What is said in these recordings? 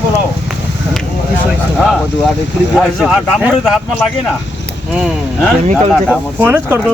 હાથ બોલાવો હા ડામર હાથમાં લાગે ના કેમિકલ છે ફોન જ કરતો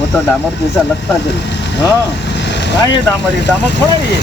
હતો ડામર ડામર એ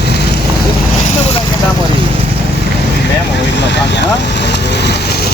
nữa